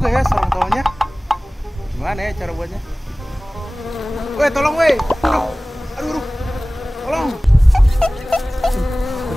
juga ya sarang tawonnya. Gimana ya cara buatnya? Weh, tolong weh. Aduh, aduh, aduh. Tolong.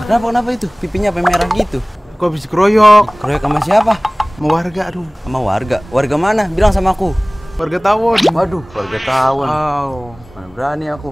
Kenapa kenapa itu? Pipinya apa merah gitu? Kok habis keroyok Keroyok sama siapa? sama warga, aduh. Sama warga. Warga mana? Bilang sama aku. Warga tawon. Waduh, warga tawon. Wow. Mana berani aku.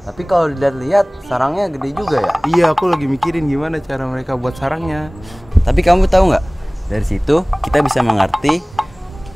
Tapi kalau dilihat-lihat sarangnya gede juga ya. Iya, aku lagi mikirin gimana cara mereka buat sarangnya. Tapi kamu tahu nggak? Dari situ kita bisa mengerti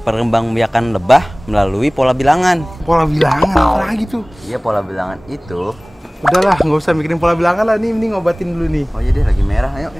perkembangbiakan lebah melalui pola bilangan. Pola bilangan apa lagi tuh? Iya, pola bilangan itu. Udahlah, nggak usah mikirin pola bilangan lah. Nih, mending ngobatin dulu nih. Oh iya deh, lagi merah. Ayo.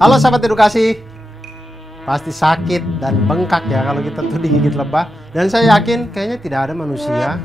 Halo sahabat edukasi. Pasti sakit dan bengkak ya kalau kita tuh digigit lebah. Dan saya yakin kayaknya tidak ada manusia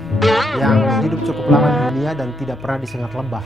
yang hidup cukup lama di dunia dan tidak pernah disengat lebah.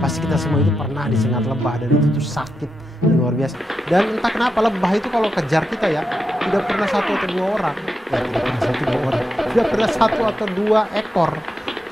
Pasti kita semua itu pernah disengat lebah dan itu tuh sakit dan luar biasa. Dan entah kenapa lebah itu kalau kejar kita ya tidak pernah satu atau dua orang. Ya tidak pernah satu dua orang. Tidak pernah satu atau dua ekor.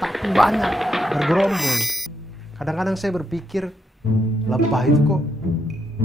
Tapi banyak bergerombol. Kadang-kadang saya berpikir lebah itu kok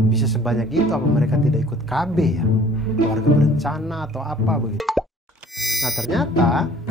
bisa sebanyak itu apa mereka tidak ikut KB ya? Keluarga berencana atau apa begitu? Nah ternyata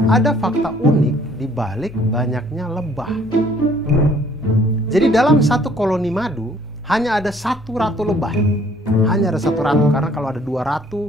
ada fakta unik di balik banyaknya lebah. Jadi dalam satu koloni madu hanya ada satu ratu lebah. Hanya ada satu ratu karena kalau ada dua ratu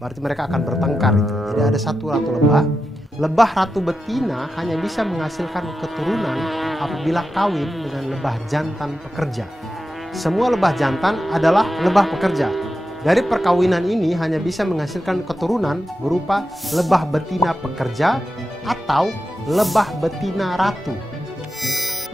berarti mereka akan bertengkar itu. Jadi ada satu ratu lebah. Lebah ratu betina hanya bisa menghasilkan keturunan apabila kawin dengan lebah jantan pekerja semua lebah jantan adalah lebah pekerja. Dari perkawinan ini hanya bisa menghasilkan keturunan berupa lebah betina pekerja atau lebah betina ratu.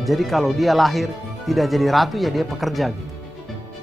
Jadi kalau dia lahir tidak jadi ratu ya dia pekerja gitu.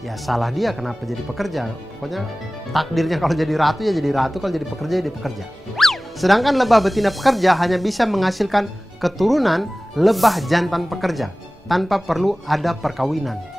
Ya salah dia kenapa jadi pekerja. Pokoknya takdirnya kalau jadi ratu ya jadi ratu, kalau jadi pekerja ya dia pekerja. Sedangkan lebah betina pekerja hanya bisa menghasilkan keturunan lebah jantan pekerja tanpa perlu ada perkawinan.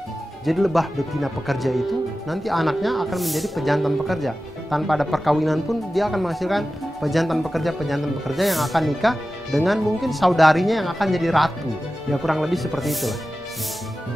Jadi lebah betina pekerja itu nanti anaknya akan menjadi pejantan pekerja. Tanpa ada perkawinan pun dia akan menghasilkan pejantan pekerja-pejantan pekerja yang akan nikah dengan mungkin saudarinya yang akan jadi ratu. Ya kurang lebih seperti itulah.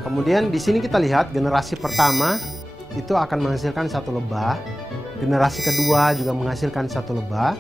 Kemudian di sini kita lihat generasi pertama itu akan menghasilkan satu lebah. Generasi kedua juga menghasilkan satu lebah.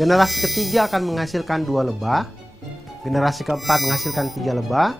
Generasi ketiga akan menghasilkan dua lebah. Generasi keempat menghasilkan tiga lebah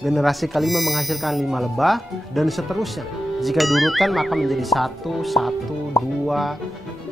generasi kelima menghasilkan lima lebah dan seterusnya. Jika diurutkan maka menjadi satu, satu, dua,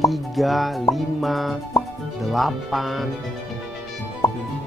tiga, lima, delapan,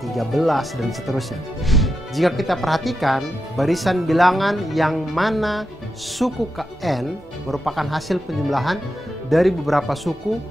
tiga belas dan seterusnya. Jika kita perhatikan barisan bilangan yang mana suku ke N merupakan hasil penjumlahan dari beberapa suku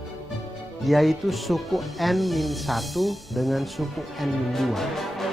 yaitu suku N-1 dengan suku N-2.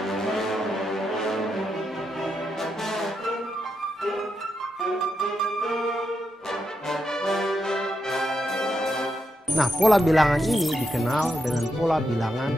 Nah, pola bilangan ini dikenal dengan pola bilangan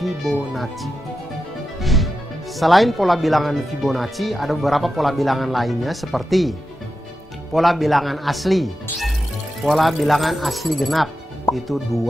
Fibonacci. Selain pola bilangan Fibonacci, ada beberapa pola bilangan lainnya seperti pola bilangan asli. Pola bilangan asli genap itu 2,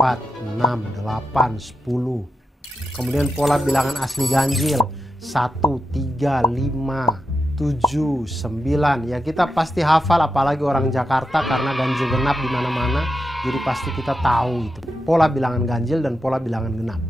4, 6, 8, 10. Kemudian pola bilangan asli ganjil 1, 3, 5, 7, 9. Ya kita pasti hafal apalagi orang Jakarta karena ganjil genap di mana-mana. Jadi pasti kita tahu itu pola bilangan ganjil dan pola bilangan genap.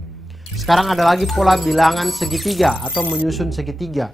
Sekarang ada lagi pola bilangan segitiga atau menyusun segitiga.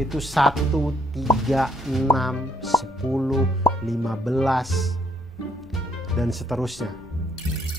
Itu 1, 3, 6, 10, 15 dan seterusnya.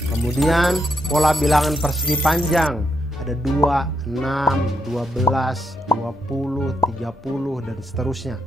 Kemudian pola bilangan persegi panjang ada 2, 6, 12, 20, 30 dan seterusnya.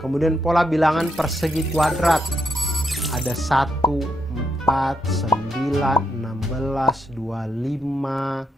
Kemudian pola bilangan persegi kuadrat ada 1, 4, 9, 16, 25,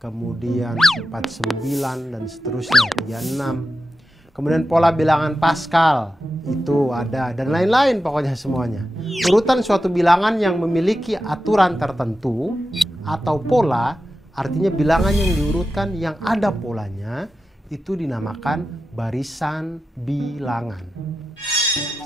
kemudian 49 dan seterusnya 36. Kemudian pola bilangan Pascal itu ada dan lain-lain pokoknya semuanya. Urutan suatu bilangan yang memiliki aturan tertentu atau pola artinya bilangan yang diurutkan yang ada polanya itu dinamakan barisan bilangan.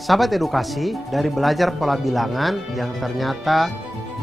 Sahabat edukasi, dari belajar pola bilangan yang ternyata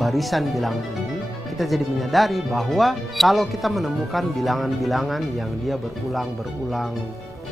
barisan bilangan ini, kita jadi menyadari bahwa kalau kita menemukan bilangan-bilangan yang dia berulang-berulang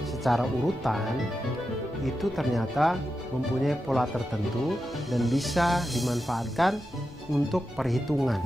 secara urutan itu ternyata mempunyai pola tertentu dan bisa dimanfaatkan untuk perhitungan.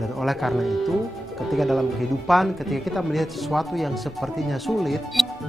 Dan oleh karena itu, ketika dalam kehidupan, ketika kita melihat sesuatu yang sepertinya sulit,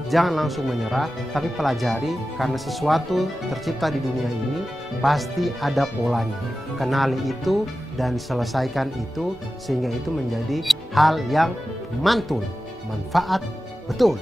jangan langsung menyerah, tapi pelajari karena sesuatu tercipta di dunia ini pasti ada polanya. Kenali itu dan selesaikan itu sehingga itu menjadi hal yang mantul, manfaat betul.